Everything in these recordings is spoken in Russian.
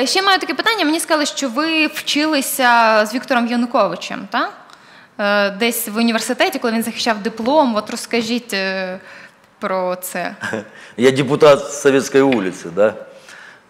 е, ще маю таке питання. Мені сказали, що ви вчилися з Віктором Януковичем, так? Е, Десь в університеті, коли він захищав диплом. От розкажіть е, про це. Я депутат Советской улицы, да.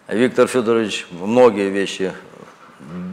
Виктор Федорович многие вещи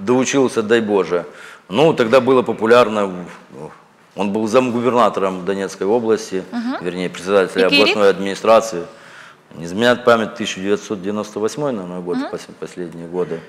доучился, дай Боже. Ну, тогда было популярно, он был замгубернатором Донецкой области, вернее, председателя Який рік? областной администрации. не изменяет память 1998, наверное, год, пос- последние годы.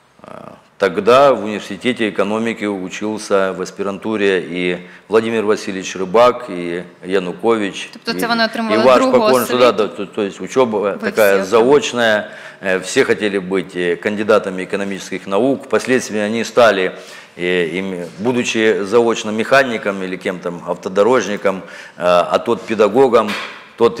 А, Тогда в университете экономики учился в аспирантуре и Владимир Васильевич Рыбак, и Янукович. Тобто и- це вони отримали и ваш освіту? да, да, то, то есть учеба такая всі заочная, э, все хотели быть э, кандидатами экономических наук, впоследствии они стали, э, ими, будучи заочно механиком или кем-то автодорожником, а тот педагогом, тот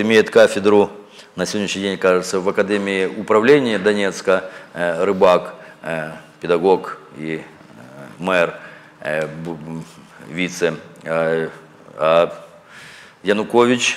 имеет кафедру на сегодняшний день, кажется, в Академии управления Донецка, э, Рыбак, э, педагог и э, мэр, вице. А Янукович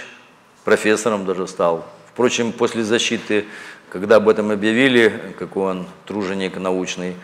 профессором даже стал. Впрочем, после защиты, когда об этом объявили, какой он труженик научный,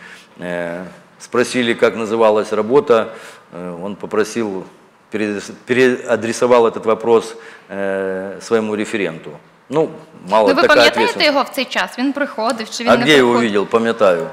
спросили, как называлась работа, он попросил, переадрес- переадресовал этот вопрос своему референту. Ну, мало Ну, ви такая пам'ятаєте ответственность. його в цей час? Він приходив чи він А не где его приходив? видел, памятаю.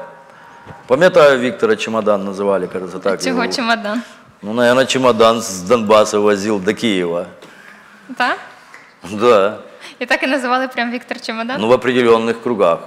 Памятаю, Виктора Чемодан называли, кажется, так. Чого его. чемодан? Ну, наверное, чемодан с Донбасса возил до Киева. Так? Да. І так і називали прям Віктор Чемодан? Ну, в определенных кругах.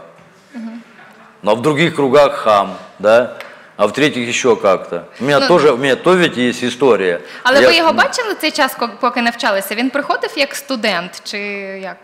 Но в других кругах хам, да? А в третьих еще как-то. У меня Ну, тоже, у меня то ведь есть история. Але Я- ви його бачили цей час, ко- поки навчалися? Він приходив як студент чи як?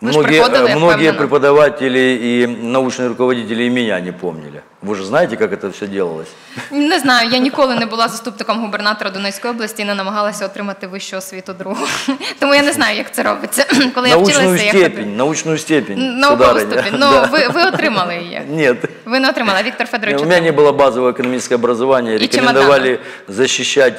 Ви ж Многие, приходили, э, я многие впевнена. преподаватели и научные руководители и меня не помнили. Вы же знаете, как это все делалось? Не знаю, я ніколи не була заступником губернатора Донецької області і не намагалася отримати вищу освіту другу. Тому я не знаю, як це робиться. Коли я научную вчилася, я степень, ходила. научную степень, Наукову сударыня. ступінь. Ну, Да. ви, ви отримали її. Нет. Ви не отримали, а Віктор Федорович. У меня не было базового экономического образования. И Рекомендовали защищать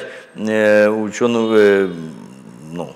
э, ученую, э, ну,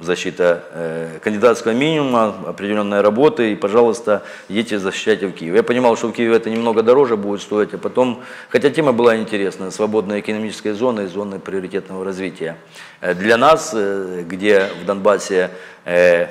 защита э, кандидатского минимума, определенная работа, и, пожалуйста, едьте защищайте в Киев. Я понимал, что в Киеве это немного дороже будет стоить, а потом, хотя тема была интересная, свободная экономическая зона и зоны приоритетного развития. Э, Для нас, э, где в Донбассе э,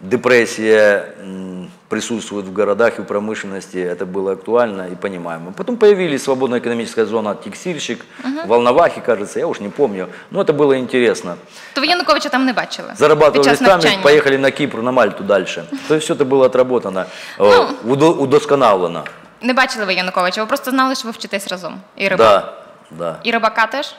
депрессия м, присутствует в городах и в промышленности, это было актуально и понимаемо. Потом появилась свободная экономическая зона текстильщик, Волновахи, кажется, я уж не помню, но это было интересно. То ви Януковича там не бачили? під Зарабатывали час там, навчання? поехали на Кипр, на Мальту дальше. То есть все это было отработано, э, удо- удосконалено. Не бачили ви Януковича, ви просто знали, що ви вчитесь разом. І рибак. Да, да. І рибака теж?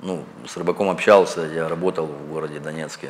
Ну, с рыбаком общался, я работал в городе Донецке.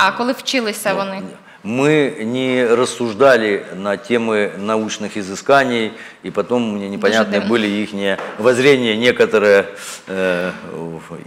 А коли вчилися Ну, вони? Мы не рассуждали на темы научных изысканий, и потом мне непонятны дивно. были их воззрения некоторые э,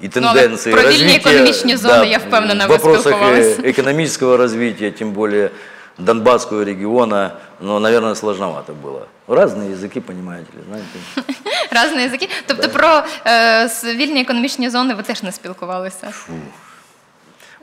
и тенденции про вільні развития. економічні зони, я впевнена, в ви вопросах спілкувалися. э, экономического развития, тем более Донбасского региона, но, наверное, сложновато было. Разные языки, понимаете ли, знаете. Разні язики. Тобто про е, с- вільні економічні зони ви теж не спілкувалися.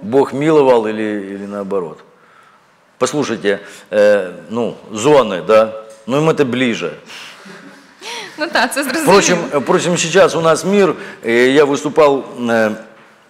Бог миловал или, или наоборот. Послушайте, э, ну, зоны, да, ну им это ближе. Ну так, це зрозуміло. Впрочем, впрочем, сейчас у нас мир, э, я выступал, э,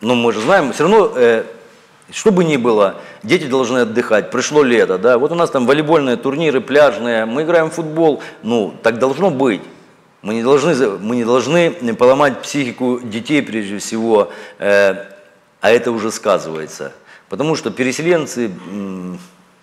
ну мы же знаем, все равно, э, что бы ни было, дети должны отдыхать, пришло лето, да, вот у нас там волейбольные турниры, пляжные, мы играем в футбол, ну, так должно быть. Мы не должны, мы не должны поломать психику детей прежде всего, э, а это уже сказывается. Потому что переселенцы,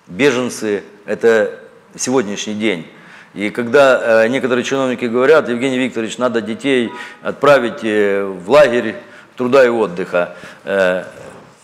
беженцы – это сегодняшний день. И когда э, некоторые чиновники говорят, Евгений Викторович, надо детей отправить э, в лагерь труда и отдыха. Э,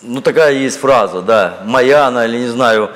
ну, такая есть фраза, да, моя она или не знаю.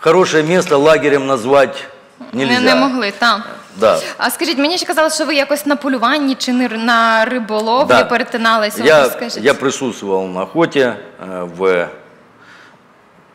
Хорошее место лагерем назвать нельзя. Не, не могли, так. Да. А скажіть, мені ще казали, що ви якось на полюванні чи не- на риболовлі Да. перетиналися. От Я, розкажіть. я присутствовал на охоте э, в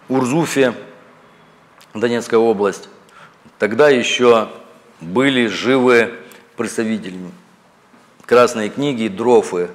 Урзуфе, Донецкая область. Тогда еще были живы представители Красной книги, дрофы.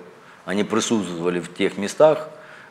Они присутствовали в тех местах,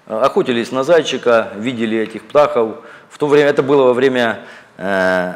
э, охотились на зайчика, видели этих птахов. В то время, это было во время э,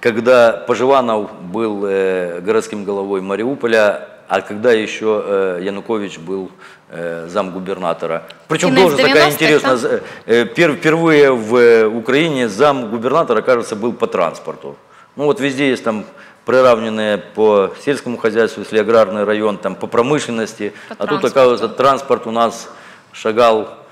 когда Поживанов был э, городским головой Мариуполя, а когда еще э, Янукович был э, замгубернатора. Причем тоже такая 90-х, интересная, впервые в Украине замгубернатора, кажется, был по транспорту. Ну вот везде есть там приравненные по сельскому хозяйству, если аграрный район, там по промышленности, По а тут, транспорту. оказывается, транспорт у нас шагал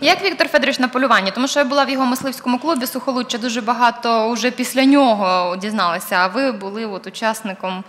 Як Віктор Федорович на полюванні? Тому що я була в його мисливському клубі Сухолуччя дуже багато вже після нього дізналася, а ви були от учасником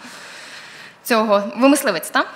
цього. Ви мисливець, так?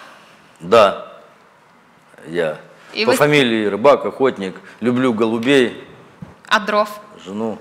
Да, я И по вы- фамилии рыбак, охотник, люблю голубей, А дров? жену.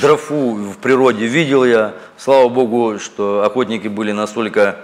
Дрофу в природе видел я. Слава богу, что охотники были настолько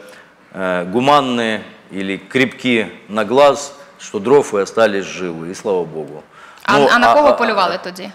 э, гуманные или крепки на глаз, что дрофы остались живы. И слава богу. А, Ну, а на кого а- полювали тоді?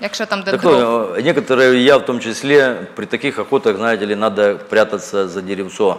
Якщо там де Да дров? кто, э, некоторые, я в том числе, при таких охотах, знаете ли, надо прятаться за деревцо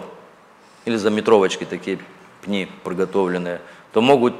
или за метровочки такие пни приготовленные, то могут,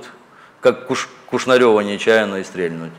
как куш, Кушнарева нечаянно и стрельнуть.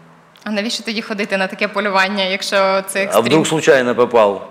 А навіщо тоді ходити на таке полювання, якщо це А екстрім? вдруг случайно попал?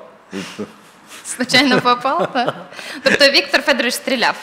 Звичайно попав, так? Тобто Віктор Федорович стріляв?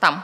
Там.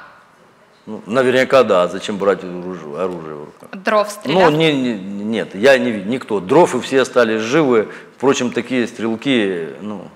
Ну, наверняка да, зачем брать оружие, оружие в руках? Дров стріляв? Ну, не, не- нет, я не никто. Дров и все остались живы. Впрочем, такие стрелки, ну,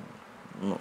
ну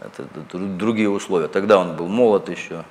это, это дру- другие условия. Тогда он был молод еще.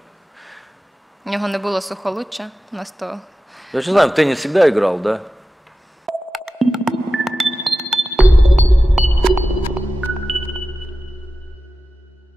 У нього не було сухолуччя на сто. Я не знаю, в теннис всегда играл, да?